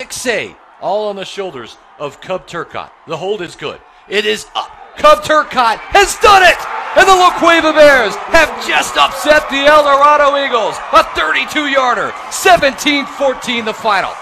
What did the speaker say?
Six a, all on the shoulders of Cub Turcotte. The hold is good. It is up. Cub Turcotte has done it! And the La Cueva Bears have just upset the El Dorado Eagles. A 32 yarder, 17 14 the final.